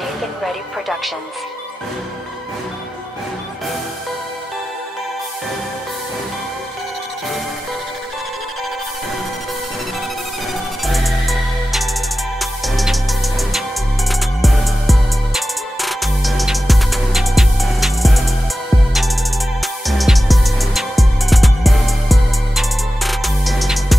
Nathan Ready Productions.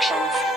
Actions.